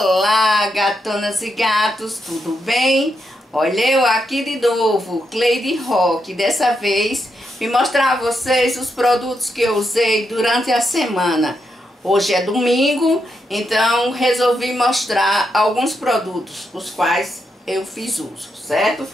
Olá, gatonas e gatos, tudo bem? Olha eu aqui de novo, Cleide Rock. Dessa vez, me mostrar a vocês os produtos que eu usei durante a semana. Hoje é domingo, então resolvi mostrar alguns produtos, os quais eu fiz uso, certo?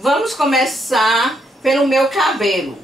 Vamos começar pelo meu cabelo.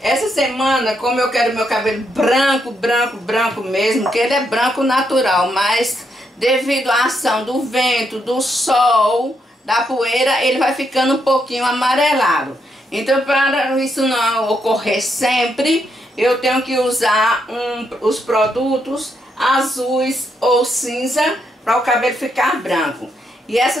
Essa semana, como eu quero meu cabelo branco, branco, branco mesmo, que ele é branco natural, mas devido à ação do vento, do sol, da poeira, ele vai ficando um pouquinho amarelado. Então, para isso não ocorrer sempre, eu tenho que usar um, os produtos azuis ou cinza para o cabelo ficar branco. E essa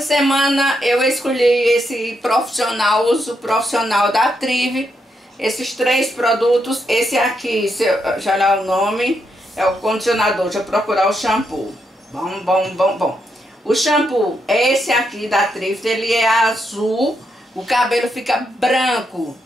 semana eu escolhi esse profissional, uso profissional da Trive, esses três produtos. Esse aqui, já é o nome, é o condicionador, deixa eu procurar o shampoo. Bom, bom, bom, bom. O shampoo é esse aqui da Trift, ele é azul, o cabelo fica branco.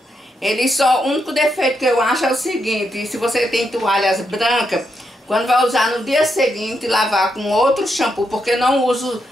Ele só, o único defeito que eu acho é o seguinte, se você tem toalhas brancas, quando vai usar no dia seguinte, lavar com outro shampoo, porque não uso uh,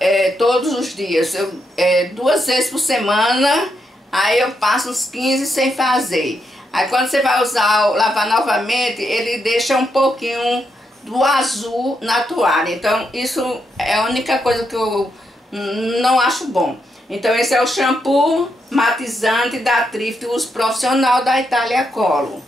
é, todos os dias, eu, é, duas vezes por semana, aí eu passo uns 15 sem fazer. Aí quando você vai usar, lavar novamente, ele deixa um pouquinho do azul na toalha. Então, isso é a única coisa que eu não acho bom. Então, esse é o shampoo matizante da Trift, uso profissional da Itália Colo.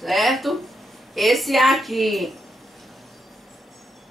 Certo? Esse aqui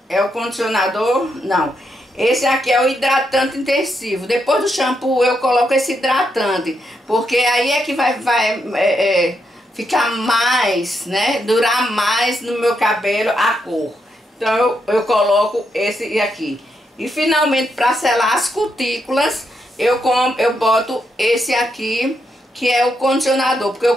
é o condicionador? Não. Esse aqui é o hidratante intensivo. Depois do shampoo eu coloco esse hidratante, porque aí é que vai, vai é, é, ficar mais, né? Durar mais no meu cabelo a cor. Então eu, eu coloco esse aqui. E finalmente para selar as cutículas, eu, com, eu boto esse aqui, que é o condicionador. Porque o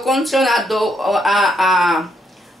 condicionador, a, a,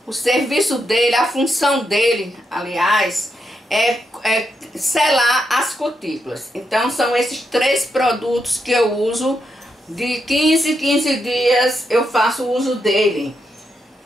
o serviço dele, a função dele, aliás, é, é selar as cutículas. Então são esses três produtos que eu uso de 15 em 15 dias eu faço uso dele.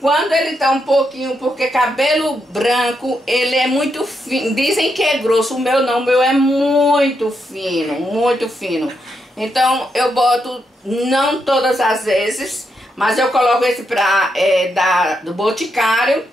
Quando ele tá um pouquinho, porque cabelo branco, ele é muito fino. Dizem que é grosso, o meu não, o meu é muito fino, muito fino. Então eu boto, não todas as vezes, mas eu coloco esse pra, é, da, do Boticário,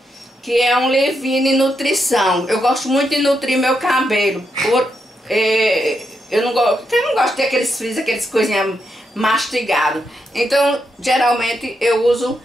que é um Levine Nutrição. Eu gosto muito de nutrir meu cabelo. Por, é, eu não gosto, eu não gosto de ter aqueles frizz, aqueles coisinhas mastigado. Então, geralmente eu uso,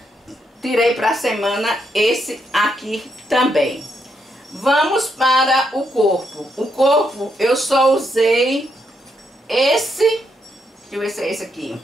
tirei para a semana esse aqui também. Vamos para o corpo. O corpo eu só usei esse, deixa eu ver se é esse aqui.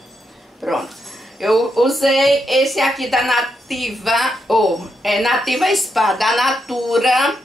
Pronto. Eu usei esse aqui da Nativa, ou é Nativa Spa, da Natura.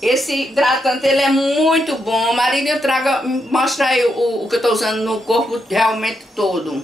Esse hidratante, ele é muito bom. Marília, traga, mostra aí o, o que eu tô usando no corpo realmente todo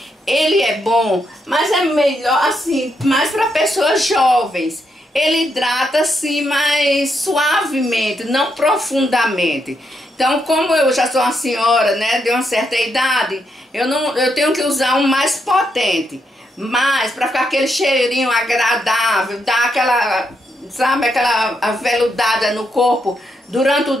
ele é bom, mas é melhor assim, mais para pessoas jovens. Ele hidrata assim mais suavemente, não profundamente. Então, como eu já sou uma senhora, né, de uma certa idade, eu não eu tenho que usar um mais potente. Mas para ficar aquele cheirinho agradável, dar aquela, sabe, aquela aveludada no corpo, durante o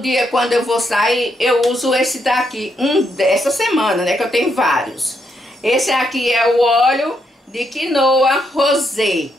dia quando eu vou sair, eu uso esse daqui, um dessa semana, né, que eu tenho vários. Esse aqui é o óleo de quinoa rosé.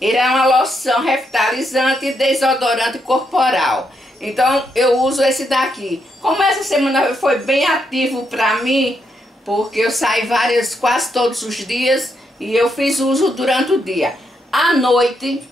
Ele é uma loção revitalizante e desodorante corporal. Então eu uso esse daqui. Como essa semana foi bem ativo para mim, porque eu saí várias, quase todos os dias e eu fiz uso durante o dia. À noite,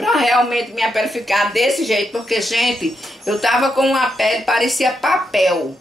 para realmente minha pele ficar desse jeito, porque gente, eu tava com uma pele parecia papel.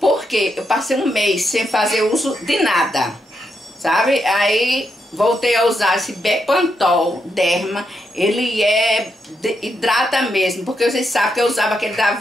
Porque eu passei um mês sem fazer uso de nada, sabe? Aí voltei a usar esse Bepantol Derma. Ele é hidrata mesmo, porque vocês sabem que eu usava aquele da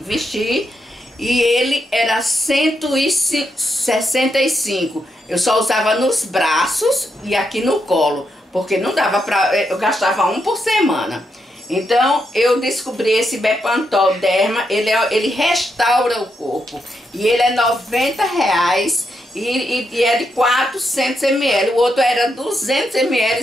Vichy e ele era 165. Eu só usava nos braços e aqui no colo, porque não dava pra... eu gastava um por semana. Então, eu descobri esse Bepantol Derma, ele, é, ele restaura o corpo. E ele é 90 reais e, e, e é de 400 ml. O outro era 200 ml,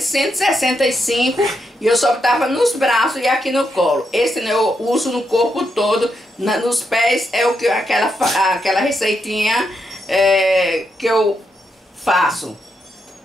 165 e eu só estava nos braços e aqui no colo. Esse né, eu uso no corpo todo, na, nos pés é o que aquela, aquela receitinha é, que eu faço.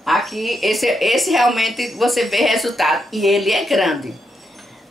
Aqui, esse, esse realmente você vê resultado. E ele é grande.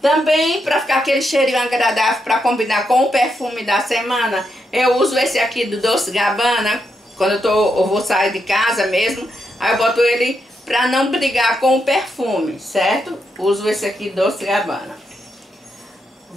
Também, para ficar aquele cheirinho agradável, para combinar com o perfume da semana, eu uso esse aqui do Doce Gabbana. Quando eu, tô, eu vou sair de casa mesmo, aí eu boto ele para não brigar com o perfume, certo? Uso esse aqui Doce Gabbana.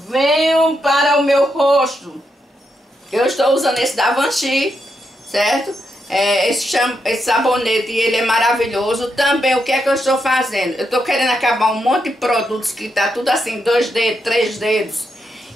Venho para o meu rosto. Eu estou usando esse da Vanchi, certo? É, esse, esse sabonete, ele é maravilhoso. Também, o que é que eu estou fazendo? Eu estou querendo acabar um monte de produtos que tá tudo assim, dois dedos, três dedos.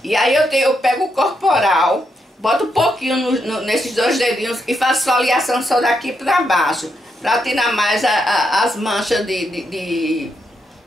E aí eu, tenho, eu pego o corporal, boto um pouquinho no, no, nesses dois dedinhos e faço foliação só daqui para baixo. Para tirar mais a, a, as manchas de, de, de,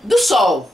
do sol.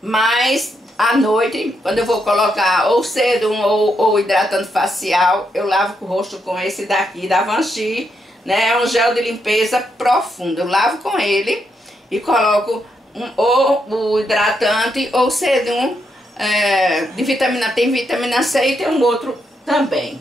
Mas à noite, quando eu vou colocar ou cedo ou, ou hidratante facial, eu lavo o rosto com esse daqui da Vanchi né? É um gel de limpeza profundo. Eu lavo com ele e coloco um, ou o hidratante ou sedum é, de vitamina, tem vitamina C e tem um outro também.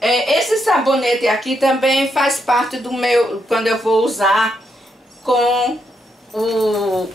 É, esse sabonete aqui também faz parte do meu, quando eu vou usar com o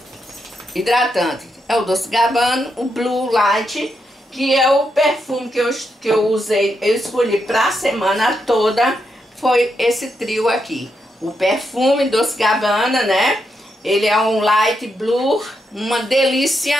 hidratante. É o Doce Gabbana, o Blue Light, que é o perfume que eu, que eu usei, eu escolhi para a semana toda foi esse trio aqui. O perfume Doce Gabbana, né? Ele é um light blue, uma delícia.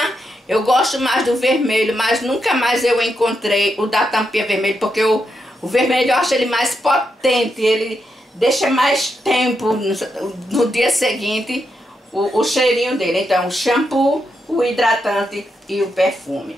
Eu gosto mais do vermelho, mas nunca mais eu encontrei o da tampinha vermelho, porque o, o vermelho eu acho ele mais potente, ele deixa mais tempo no, no dia seguinte o, o cheirinho dele. Então, o shampoo, o hidratante e o perfume.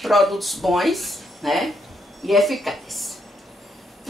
Produtos bons, né? E eficazes.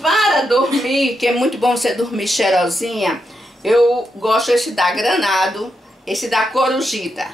Para dormir, que é muito bom você dormir cheirosinha, eu gosto esse da Granado, esse da Corujita.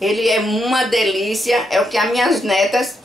Ele é uma delícia, é o que as minhas netas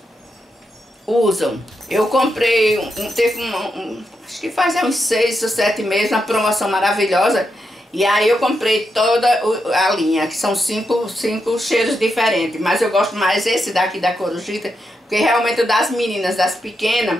usam. Eu comprei, um, teve um, um, acho que faz uns seis ou sete meses, uma promoção maravilhosa. E aí eu comprei toda a linha, que são cinco, cinco cheiros diferentes. Mas eu gosto mais esse daqui da Corujita, porque realmente das meninas, das pequenas,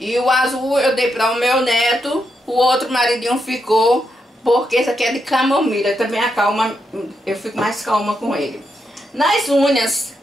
e o azul eu dei para o meu neto, o outro maridinho ficou, porque esse aqui é de camomila, também acalma, eu fico mais calma com ele. Nas unhas,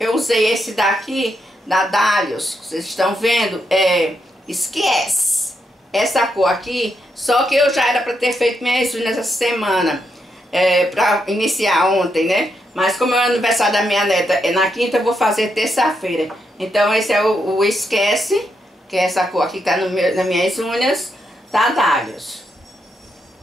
eu usei esse daqui, da Dalios, vocês estão vendo, é Esquece. Essa cor aqui, só que eu já era para ter feito minhas unhas essa semana, é, para iniciar ontem, né? Mas como é o aniversário da minha neta é na quinta, eu vou fazer terça-feira. Então esse é o, o Esquece que é essa cor aqui que tá no meu, nas minhas unhas, tá talhos.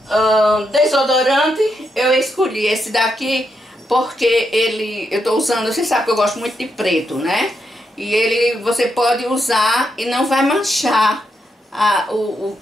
Um, desodorante, eu escolhi esse daqui porque ele, eu tô usando, você sabe que eu gosto muito de preto, né? E ele, você pode usar e não vai manchar a, o, o,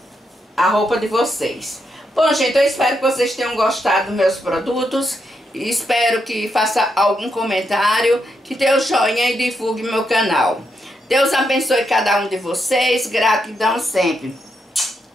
a roupa de vocês. Bom, gente, eu espero que vocês tenham gostado dos meus produtos. Espero que faça algum comentário, que dê o joinha e divulgue meu canal. Deus abençoe cada um de vocês. Gratidão sempre.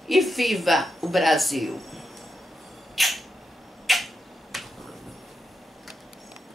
E viva o Brasil.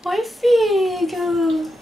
Oi, filho.